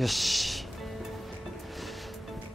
よし。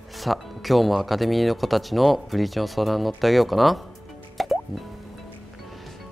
さあ今日もアカデミーの子たちのブリーチの相談に乗ってあげようかな、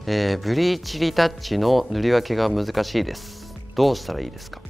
えー、ブリーチリタッチの塗り分けが難しいです。どうしたらいいですか？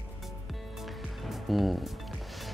うん。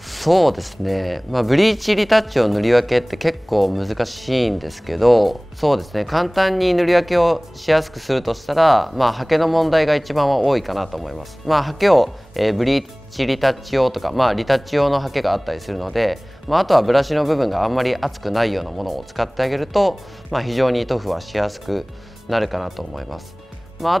そうですね、まあ、ブリーチリタッチを塗り分けって結構難しいんですけどそうですね。簡単に塗り分けをしやすくするとしたら、まあ、ハケの問題が一番は多いかなと思います。まあ、ハケを、えー、ブリーチリタッチ用とか、まあ、リタッチ用のハケがあったりするので、まあ、あとはブラシの部分があんまり熱くないようなものを使ってあげると、まあ、非常に塗布はしやすくなるかなと思います。まあ、あ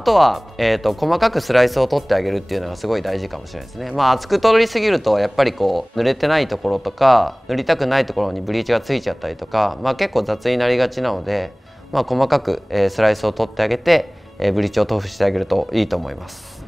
とは、えーと、細かくスライスを取ってあげるっていうのがすごい大事かもしれないですね。まあ、厚く取りすぎるとやっぱりこう濡れてないところとか塗りたくないところにブリーチがついちゃったりとか、まあ、結構雑になりがちなので、まあ、細かく、え、スライスを取ってあげて、え、ブリーチを塗布してあげるといいと思います。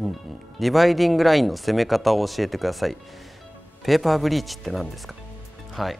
うんうん、ディバイディングラインの攻め方を教えてください。ペーパーブリーチって何ですか？はい。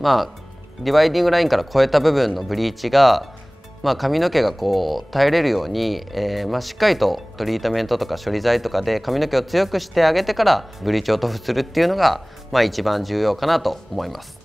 まあディバイディングラインから超えた部分のブリーチがまあ、髪の毛がこう耐えれるように、えーまあ、しっかりとトリートメントとか処理剤とかで髪の毛を強くしてあげてからブリーチを塗布するっていうのが、まあ、一番重要かなと思います。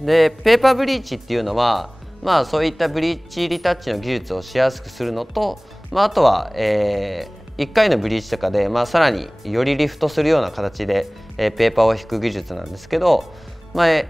でペーパーブリーチっていうのは、まあ、そういったブリーチリタッチの技術をしやすくするのと、まあ、あとは、えー、1回のブリーチとかで、まあ、さらによりリフトするような形で、え、ペーパーを引く技術なんですけど、まあ、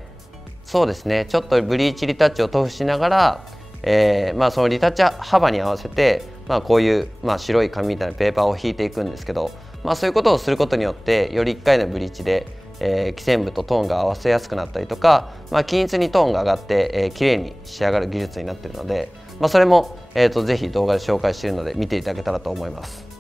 そうですねちょっとブリーチリタッチを塗布しながらえーまあ、そのリタッチ幅に合わせて、まあ、こういう、まあ、白い紙みたいなペーパーを引いていくんですけど、まあ、そういうことをすることによってより1回のブリーチで、えー、基線部とトーンが合わせやすくなったりとか、まあ、均一にトーンが上がって、えー、綺麗に仕上がる技術になっているので、まあ、それも、えーと、ぜひ動画で紹介しているので見ていただけたらと思います。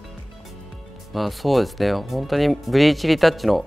まあ、そうですね。本当にブリーチリタッチの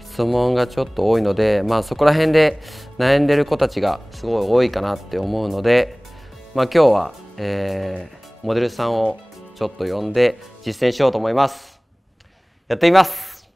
質問がちょっと多いので、まあ、そこら辺で悩んでる子たちがすごい多いかなって思うので、まあ、今日は、えー、モデルさんをちょっと呼んで実践しようと思います。やってみます。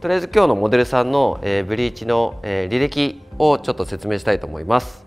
とりあえず今日のモデルさんの、えー、ブリーチの、えー、履歴をちょっと説明したいと思います。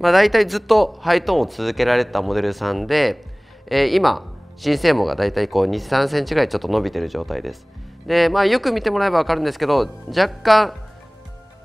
まあ、大体ずっとハイトーンを続けられたモデルさんで、えー、今新生毛が大体こう2、3センチぐらいちょっと伸びてる状態です。で、まあ、よく見てもらえば分かるんですけど若干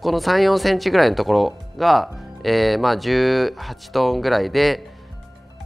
この3、4センチぐらいのところがえー、まあ18トンぐらいで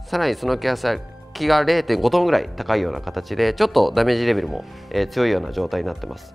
さらにその毛先が0.5トンぐらい高いような形でちょっとダメージレベルも、えー、強いような状態になってます。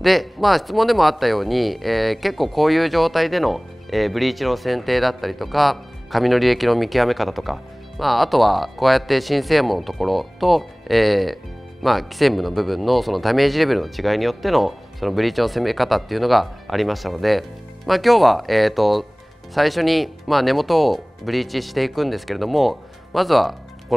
でまあ質問でもあったように、えー、結構こういう状態での、えー、ブリーチの選定だったりとか髪の履歴の見極め方とか、まあ、あとはこうやって新生毛のところと、えーまあ、基線部の部分のそのダメージレベルの違いによってのそのブリーチの攻め方っていうのがありましたので、まあ、今日は、えーと最初にまあ根元をブリーチしていくんですけれどもまずはこ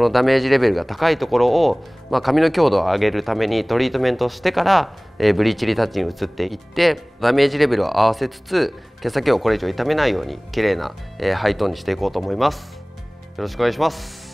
のダメージレベルが高いところを、まあ、髪の強度を上げるためにトリートメントしてから、えー、ブリーチリタッチに移っていってダメージレベルを合わせつつ毛先をこれ以上傷めないように綺麗な、えー、ハイトーンにしていこうと思います。ろしくお願いします。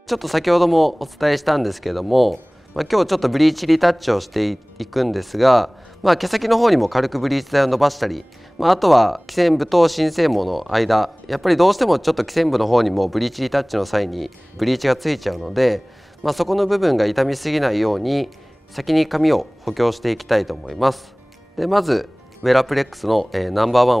ちょっと先ほどもお伝えしたんですけどもまあ、今日ちょっとブリーチリタッチをしていくんですが、まあ、毛先の方にも軽くブリーチ剤を伸ばしたり、まあ、あとは基線部と新生毛の間やっぱりどうしてもちょっと基線部の方にもブリーチリタッチの際にブリーチがついちゃうので、まあ、そこの部分が傷みすぎないように先に髪を補強していきたいと思います。でまずウェラプレックスの、えー、ナンバーワン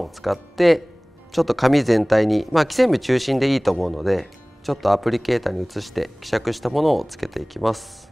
を使ってちょっと髪全体に、まあ、基線部中心でいいと思うのでちょっとアプリケーターに移して希釈したものをつけていきます。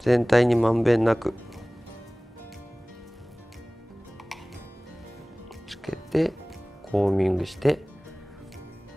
全体にまんべんなくつけてコーミングして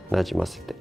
なじませて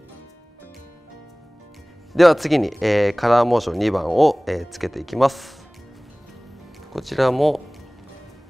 では次に、えー、カラーモーション2番を、えー、つけていきます。こちらも、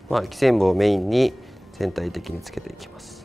まあ、基線部をメインに全体的につけていきます。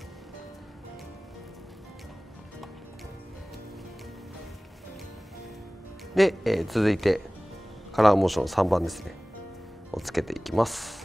で、えー、続いてカラーモーション3番ですね。をつけていきます。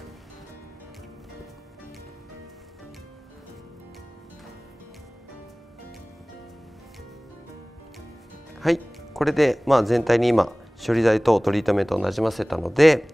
これでまあ全体に今処理剤とトリートメントをなじませたので、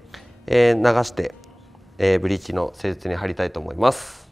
えー、流して、えー、ブリーチの施術に貼りたいと思います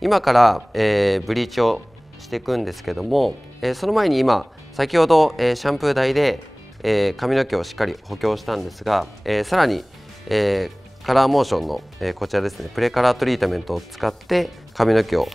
今から、えー、ブリーチをしていくんですけども、え、その前に今先ほど、え、シャンプー台で、え、髪の毛をしっかり補強したんですが、え、さらに、え、カラーモーションの、え、こちらですねプレカラートリートメントを使って髪の毛を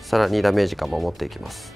さらにダメージか守っていきます。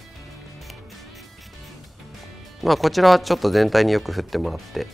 まあ、こちらはちょっと全体によく振ってもらって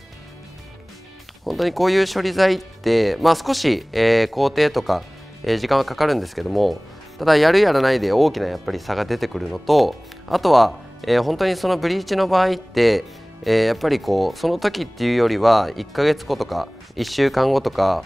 本当にこういう処理剤って、まあ、少し、えー、工程とか、えー、時間はかかるんですけどもただやるやらないで大きなやっぱり差が出てくるのとあとは、えー、本当にそのブリーチの場合って、えー、やっぱりこうその時っていうよりは1ヶ月後とか1週間後とか、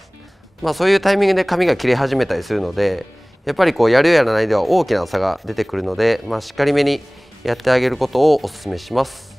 まあ、そういうタイミングで髪が切れ始めたりするのでやっぱりこうやるやらないでは大きな差が出てくるので、まあ、しっかりめにやってあげることをお勧めします。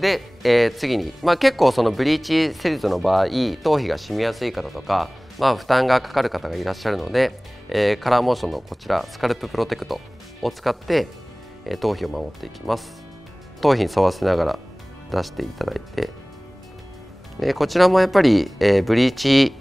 で、えー、次に、まあ、結構そのブリーチ施術の場合頭皮が染みやすい方とか、まあ、負担がかかる方がいらっしゃるので、えー、カラーモーションのこちらスカルププロテクトを使って、えー、頭皮を守っていきます。頭皮に沿わせながら出していただいてでこちらもやっぱり、えー、ブリーチ、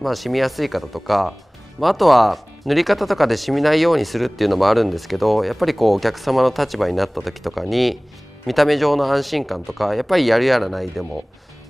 まあ、染みやすい方とか、まあ、あとは塗り方とかで染みないようにするっていうのもあるんですけどやっぱりこうお客様の立場になった時とかに見た目上の安心感とかやっぱりやるやらないでも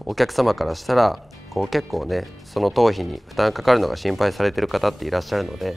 お客様からしたらこう結構ねその頭皮に負担かかるのが心配されてる方っていらっしゃるので、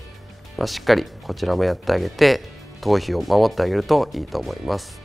まあ、しっかりこちらもやってあげて頭皮を守ってあげるといいと思います。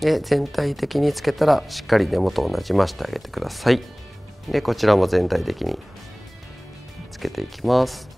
で全体的につけたらしっかり根元をなじましてあげてください。でこちらも全体的につけていきます。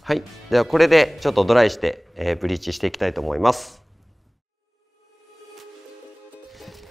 はい。ではこれでちょっとドライして、えー、ブリーチしていきたいと思います。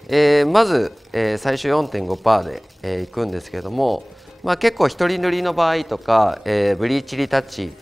えー、まず、えー、最初4.5%で、えー、いくんですけども、まあ、結構一人塗りの場合とか、えー、ブリーチリタッチ、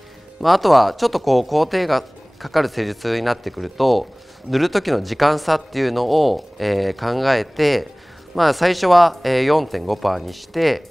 まあ、あとはちょっとこう工程がかかる施術になってくると塗る時の時間差っていうのを、えー、考えて、まあ、最初は、えー、4.5%にして、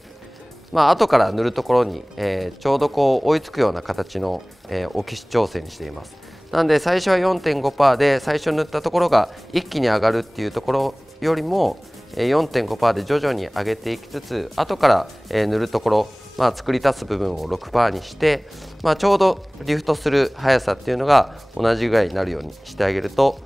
まあ後から塗るところに、えー、ちょうどこう追いつくような形の、えー、オキシ調整にしています。なんで最初は4.5%で最初塗ったところが一気に上がるっていうところよりも4.5%で徐々に上げていきつつ後から塗るところ、まあ、作り足す部分を6%にして、まあ、ちょうどリフトする速さっていうのが同じぐらいになるようにしてあげると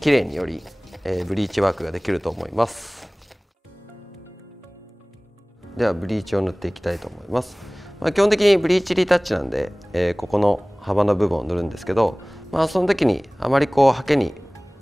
綺麗によりブリーチワークができると思います。ではブリーチを塗っていきたいと思います、まあ、基本的にブリーチリタッチなんで、え、ここの幅の部分を塗るんですけど、まあ、その時にあまりこうハケに、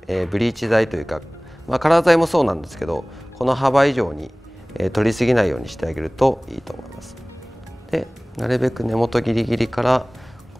え、ブリーチ剤というかまあ、カラー剤もそうなんですけどこの幅以上に、え、取りすぎないようにしてあげるといいと思います。でなるべく根元ギリギリから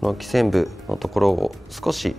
この基線部のところを少し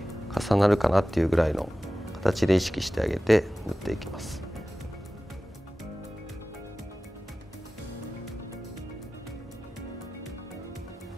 重なるかなっていうぐらいの形で意識してあげて塗っていきます。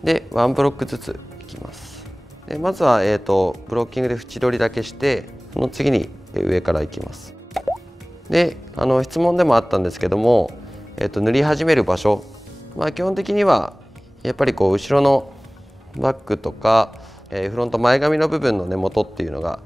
でワンブロックずついきます。でまずは、えーと、とブロッキングで縁取りだけしてその次に上からいきます。であの質問でもあったんですけども、えー、と塗り始める場所、まあ、基本的にはやっぱりこう後ろのバッグとか、えー、フロント前髪の部分の根元っていうのが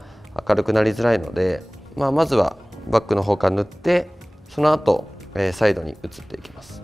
明るくなりづらいので、まあ、まずはバッグの方から塗ってその後、えー、サイドに移っていきます。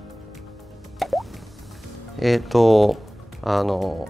えっ、ー、とあの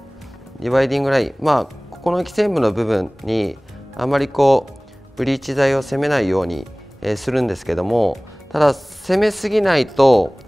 ディバイディングラインまあここの基線部の部分にあまりこうブリーチ剤を攻めないようにえするんですけどもただ攻めすぎないと、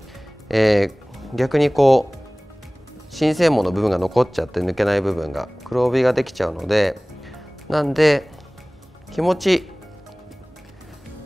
えー、逆にこう新生毛の部分が残っちゃって抜けない部分が黒帯ができちゃうのでなんで気持ち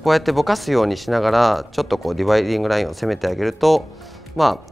こうやってぼかすようにしながらちょっとこうディバイディングラインを攻めてあげるとま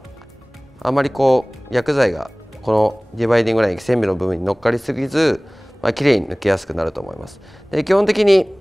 ああまりこう薬剤がこのディバイディングライン線尾の部分に乗っかりすぎず、まあ綺麗に抜けやすくなると思います。で基本的に、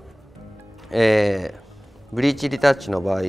えーブリーチリタッチの場合、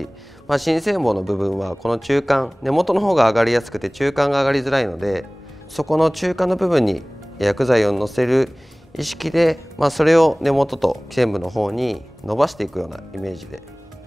まあ、新生毛の部分はこの中間根元の方が上がりやすくて中間が上がりづらいのでそこの中間の部分に薬剤をのせる意識で、まあ、それを根元と線部の方に伸ばしていくようなイメージで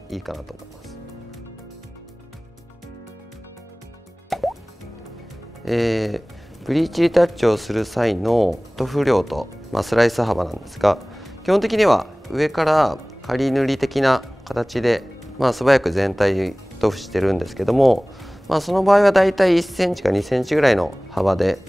いいかなと思います。えー、ブリーチリタッチをする際の塗布量と、まあ、スライス幅なんですが基本的には上から仮塗り的な形で、まあ、素早く全体塗布してるんですけども、まあ、その場合はだいたい1センチか2センチぐらいの幅で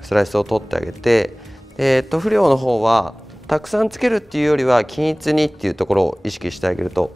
スライスを取ってあげてで塗布量の方はたくさんつけるっていうよりは均一にっていうところを意識してあげると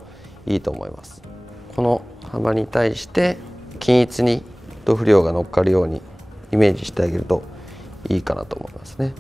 いいと思います。この幅に対して均一に塗布量が乗っかるようにイメージしてあげるといいかなと思いますね。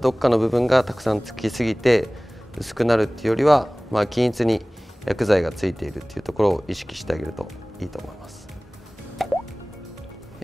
どっかの部分がたくさんつきすぎて薄くなるっていうよりは、まあ、均一に薬剤がついているっていうところを意識してあげるといいと思います。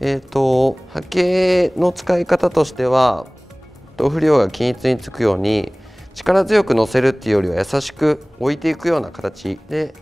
えーと、波形の使い方としては豆腐量が均一につくように力強く乗せるっていうよりは優しく置いていくような形で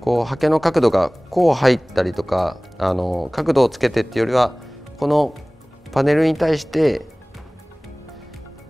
こうハケの角度がこう入ったりとかあの角度をつけてっていうよりはこのパネルに対して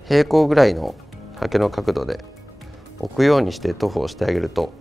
平行ぐらいのハケの角度で置くようにして塗布をしてあげると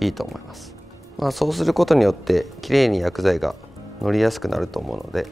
いいと思います。まあ、そうすることによってきれいに薬剤が乗りやすくなると思うので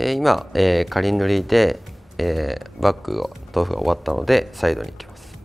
えー、今、えー、仮塗りで、えー、バッグを豆腐が終わったのでサイドに行きます。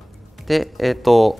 で、えーと、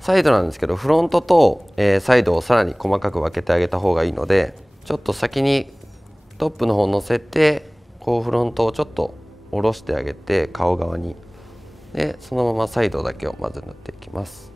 サイドなんですけどフロントと、えー、サイドをさらに細かく分けてあげた方がいいのでちょっと先にトップの方を乗せてこうフロントをちょっと下ろしてあげて顔側に。でそのままサイドだけをまず塗っていきます。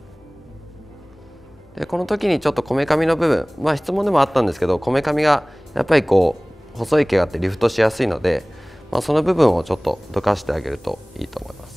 でこの時にちょっとこめかみの部分まあ質問でもあったんですけどこめかみがやっぱりこう細い毛があってリフトしやすいので、まあ、その部分をちょっとどかしてあげるといいと思います。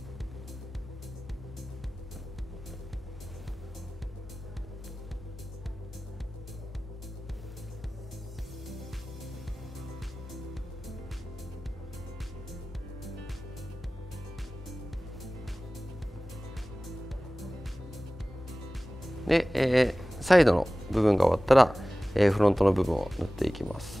サイドの部分が終わったら、えー、フロントの部分を塗っていきます。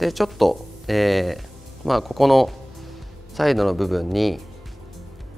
でちょっと、えー、まあここのサイドの部分に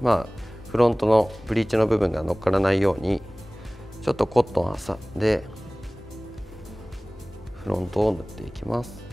まあフロントのブリーチの部分が乗っからないようにちょっとコットンを挟んでフロントを塗っていきます。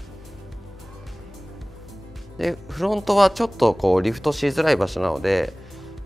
でフロントはちょっとこうリフトしづらい場所なので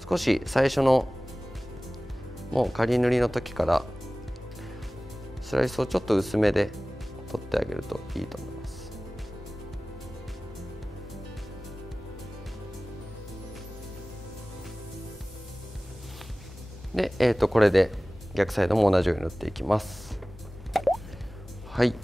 少し最初のもう仮塗りの時からスライスをちょっと薄めで取ってあげるといいと思います。で、えー、とこれで逆サイドも同じように塗っていきます。はい。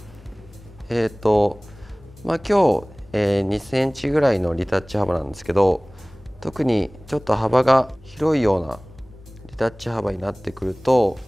え、ー、とまあ今日、えー、2センチぐらいのリタッチ幅なんですけど特にちょっと幅が広いようなリタッチ幅になってくると、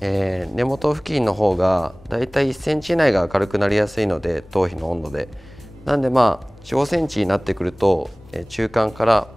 えー、根元付近の方がだいたい1センチ以内が明るくなりやすいので頭皮の温度で。なんでまあ45センチになってくると、えー、中間から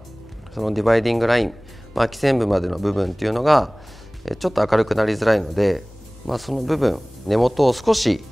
そのディバイディングライン、まあ、基線部までの部分っていうのが、えー、ちょっと明るくなりづらいので、まあ、その部分根元を少し、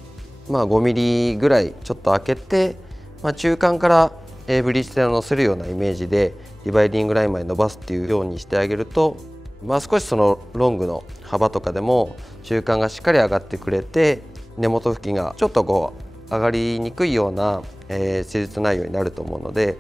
まあ、5ミリぐらいちょっと開けて、まあ、中間から、ブリーチ台を乗せるようなイメージでディバイディングラインまで伸ばすっていうようにしてあげるとまあ、少しそのロングの幅とかでも中間がしっかり上がってくれて根元付近がちょっとこう上がりにくいような、えー、施術内容になると思うので、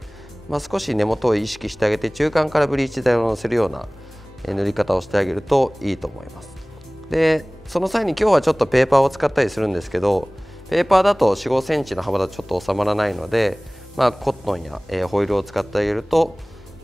まあ、少し根元を意識してあげて中間からブリーチ剤をのせるような塗り方をしてあげるといいと思います。でその際に今日はちょっとペーパーを使ったりするんですけどペーパーだと4 5センチの幅だとちょっと収まらないので、まあ、コットンや、えー、ホイールを使ってあげると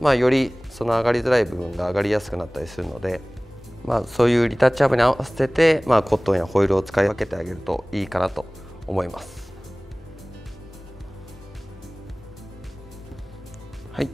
まあ、よりその上がりづらい部分が上がりやすくなったりするので、まあ、そういうリタッチアップに合わせて、まあ、コットンやホイールを使い分けてあげるといいかなと思います。はい、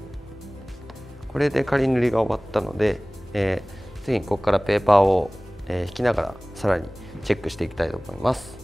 これで仮塗りが終わったので、えー、次にここからペーパーを、えー、引きながらさらにチェックしていきたいと思います。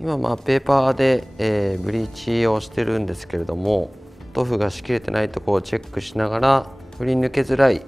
今まあペーパーで、えー、ブリーチをしてるんですけれども塗布がしきれてないところをチェックしながら振り抜けづらい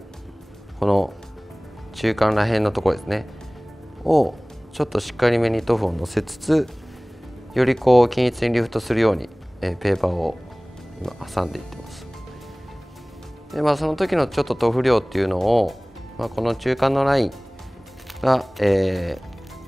この中間ら辺のところですねをちょっとしっかりめに塗布をのせつつよりこう均一にリフトするように、えー、ペーパーを今挟んでいってます。で、まあ、その時のちょっと塗布量っていうのを、まあ、この中間のラインが、え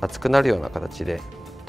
ー、厚くなるような形で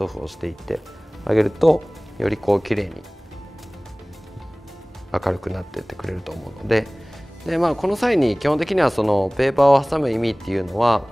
塗布をしていってあげるとよりこう綺麗に明るくなっていってくれると思うのでで、まあ、この際に基本的にはそのペーパーを挟む意味っていうのは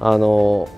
あの、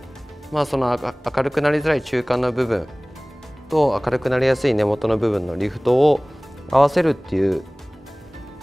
まあ、その明るくなりづらい中間の部分と明るくなりやすい根元の部分のリフトを合わせるっていう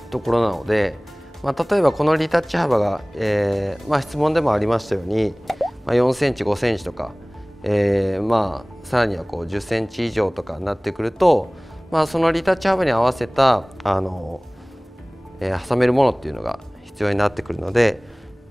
ところなので、まあ、例えばこのリタッチ幅が、えーまあ、質問でもありましたように、まあ、4センチ5センチとか、えー、まあさらにはこう10センチ以上とかになってくると、まあ、そのリタッチ幅に合わせたあの、えー、挟めるものっていうのが必要になってくるので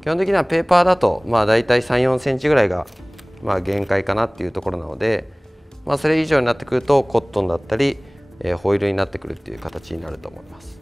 基本的にはペーパーだと、まあ、大体3 4センチぐらいが、まあ、限界かなっていうところなので、まあ、それ以上になってくるとコットンだったり、えー、ホイールになってくるっていう形になると思います。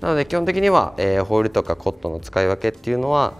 なので基本的には、えー、ホイールとかコットンの使い分けっていうのは、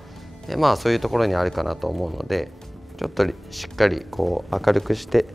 え、まあそういうところにあるかなと思うので、ちょっとしっかりこう明るくして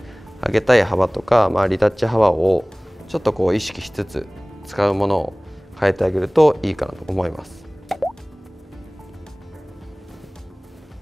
あげたい幅とか、まあ、リタッチ幅をちょっとこう意識しつつ使うものを変えてあげるといいかなと思います。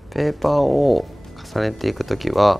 ペーパーを重ねていく時は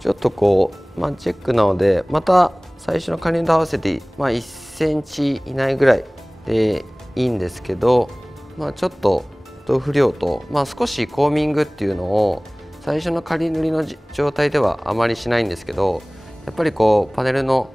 ちょっとこう、まあ、チェックなのでまた最初の加入と合わせて、まあ、1センチ以内ぐらいでいいんですけど、まあ、ちょっと豆腐量と、まあ、少しコーミングっていうのを最初の仮塗りの状態ではあまりしないんですけどやっぱりこうパネルの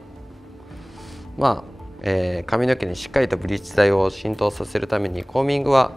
まあ、えー、髪の毛にしっかりとブリーチ剤を浸透させるためにコーミングは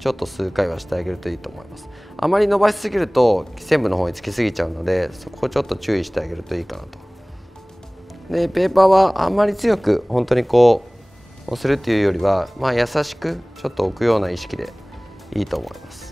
ちょっと数回はしてあげるといいと思います。あまり伸ばしすぎると線部の方につきすぎちゃうのでそこをちょっと注意してあげるといいかなと。でペーパーはあんまり強く本当にこう押するっていうよりは、まあ、優しくちょっと置くような意識でいいと思います。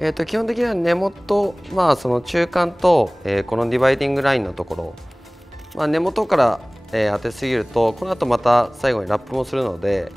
えー、と基本的には根元、まあ、その中間と、えー、このディバイディングラインのところ、まあ、根元から、えー、当てすぎるとこの後また最後にラップもするので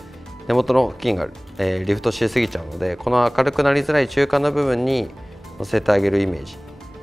根元の付近が、えー、リフトしすぎちゃうのでこの明るくなりづらい中間の部分に乗せてあげるイメージ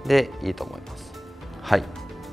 でいいと思います。はい、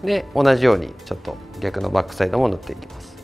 で同じようにちょっと逆のバックサイドも塗っていきます。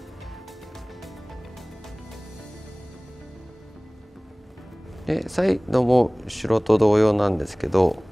でサイドも後ろと同様なんですけど、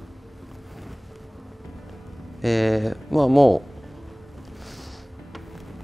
えー、まあも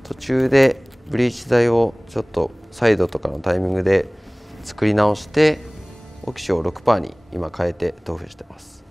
う途中でブリーチ剤をちょっとサイドとかのタイミングで作り直してオキシを6%に今変えて投付してます。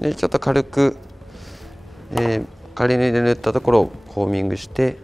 でちょっと軽く、えー、仮縫いで塗ったところをコーミングして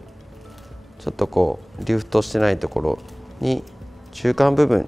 ちょっとこうリフトしてないところに中間部分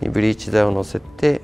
にブリーチ剤をのせて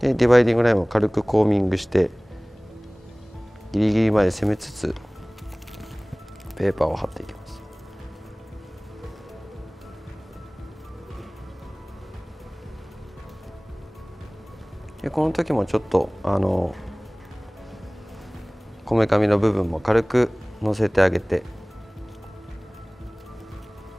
でディバイディングラインを軽くコーミングしてギリギリまで攻めつつペーパーを貼っていきます。この時もちょっとあのこめかみの部分も軽く乗せてあげて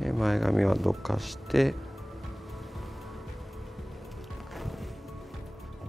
で前髪はどかして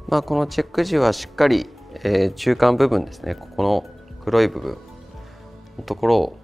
まあこのチェック時はしっかり、えー、中間部分ですね。ここの黒い部分のところを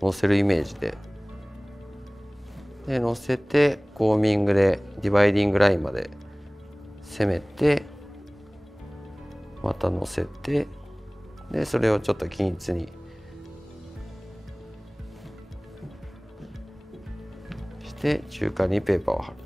乗せるイメージでで乗せてコーミングでディバイディングラインまで攻めてまた乗せてでそれをちょっと均一にして中間にペーパーを貼る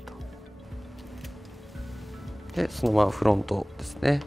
と。でそのままフロントですね。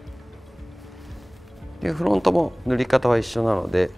でフロントも塗り方は一緒なので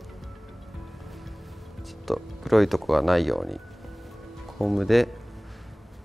ちょっと黒いとこがないようにコームで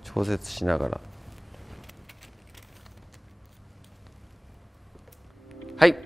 調節しながら。はい。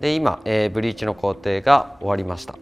で今、えー、ブリーチの工程が終わりました。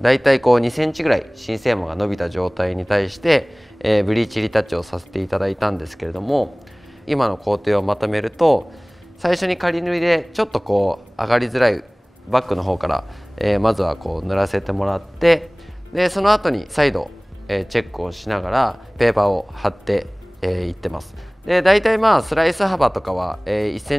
だいたいこう2センチぐらい新生毛が伸びた状態に対して、えー、ブリーチリタッチをさせていただいたんですけれども今の工程をまとめると最初に仮塗りでちょっとこう上がりづらいバッグの方から、えー、まずはこう塗らせてもらってでその後に再度、え、チェックをしながらペーパーを貼ってい、えー、ってます。で大体まあスライス幅とかは、え、1セ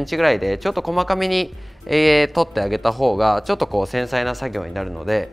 ンチぐらいでちょっと細かめに、えー、取ってあげた方がちょっとこう繊細な作業になるので、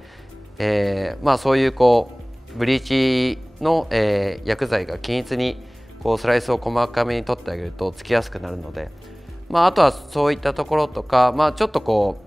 えー、まあそういうこうブリーチの、え、薬剤が均一にこうスライスを細かめに取ってあげるとつきやすくなるので、まあ、あとはそういったところとか、まあ、ちょっとこ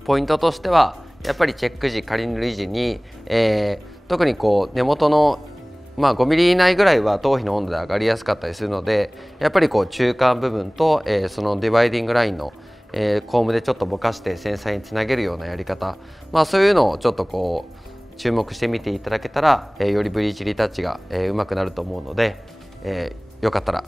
うポイントとしてはやっぱりチェック時仮塗り時に、えー、特にこう根元のまあ、5ミリ以内ぐらいは頭皮の温度で上がりやすかったりするのでやっぱりこう中間部分と、えー、そのディバイディングラインの、えー、コームでちょっとぼかして繊細につなげるようなやり方、まあ、そういうのをちょっとこう注目してみていただけたら、えー、よりブリーチリタッチが、えー、うまくなると思うので、えー、よかったら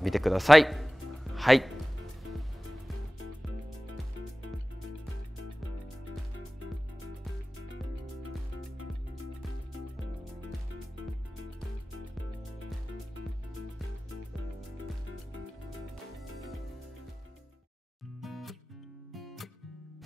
見てください。はい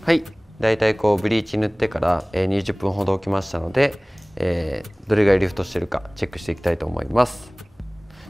はい。だいたいこうブリーチ塗ってから、え20分ほど置きましたので、えー、どれぐらいリフトしてるかチェックしていきたいと思います、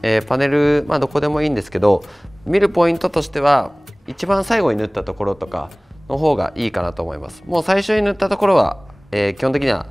えー、パネル、まあ、どこでもいいんですけど見るポイントとしては一番最後に塗ったところとかの方がいいかなと思います。もう最初に塗ったところは、えー、基本的には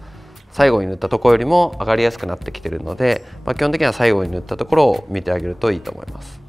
最後に塗ったところよりも上がりやすくなってきてるので、まあ、基本的には最後に塗ったところを見てあげるといいと思います。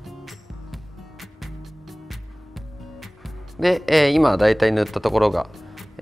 で、えー、今だいたい塗ったところが、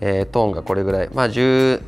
えー、トーンがこれぐらい、まあ、17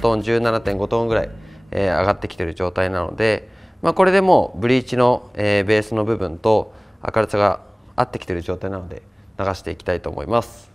トン17.5トンぐらい、えー、上がってきてる状態なので、まあ、これでもうブリーチの、えー、ベースの部分と明るさが合ってきてる状態なので流していきたいと思います。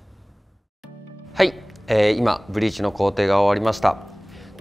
はい、えー、今ブリーチの工程が終わりました。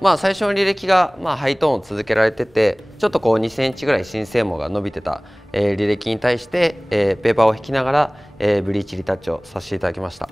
まあ最初の履歴がまあハイトーンを続けられててちょっとこう2センチぐらい新生毛が伸びてた、え、履歴に対して、え、ペーパーを引きながら、えー、ブリーチリタッチをさせていただきました。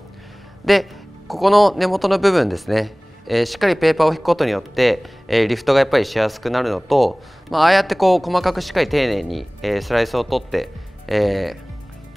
でここの根元の部分ですね、えー、しっかりペーパーを引くことによって、えー、リフトがやっぱりしやすくなるのと、まあ、あやってこう細かくしっかり丁寧に、え、スライスを取って、え、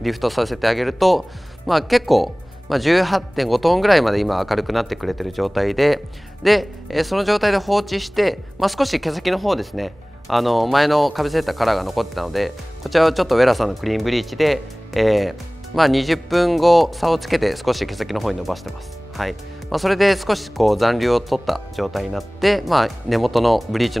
リフトさせてあげると、まあ、結構まあ、18.5トンぐらいまで今明るくなってくれてる状態でで、えその状態で放置して、まあ、少し毛先の方ですね。あの前のかぶせたカラーが残ってたのでこちらをちょっとウェラさんのクリーンブリーチで、えー、まあ、20分後差をつけて少し毛先の方に伸ばしてます。はいまあ、それで少しこう残留を取った状態になって、まあ、根元のブリーチ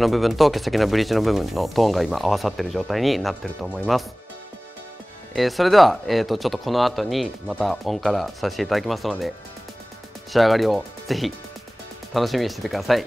の部分と毛先のブリーチの部分のトーンが今合わさってる状態になってると思います。えー、それでは、えーと、ちょっとこの後にまたオンカラーさせていただきますので仕上がりをぜひ楽しみにしててください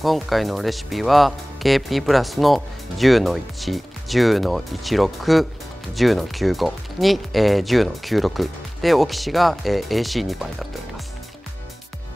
今回のレシピは KP プラスの10の1、10の16、10の95に、えー、10の96でオキシが、えー、AC2 杯になっております。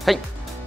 はい、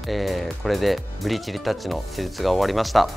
えー、これでブリーチリタッチの施術が終わりました。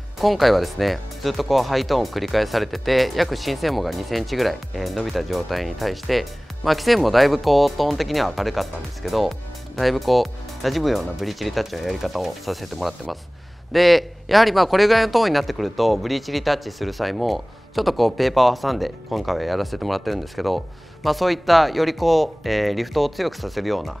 今回はですねずっとこうハイトーン繰り返されてて約新鮮毛が2センチぐらい、え伸びた状態に対して、まあ、線もだいぶこうトーン的には明るかったんですけどだいぶこう馴染むようなブリーチリタッチのやり方をさせてもらってます。でやはりまあこれぐらいのトーンになってくるとブリーチリタッチする際もちょっとこうペーパーを挟んで今回はやらせてもらってるんですけど、まあ、そういったよりこう、えー、リフトを強くさせるような、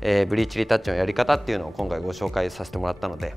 えー、ブリーチリタッチのやり方っていうのを今回ご紹介させてもらったので、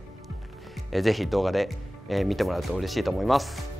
えー、ぜひ動画でえ見てもらうと嬉しいと思います。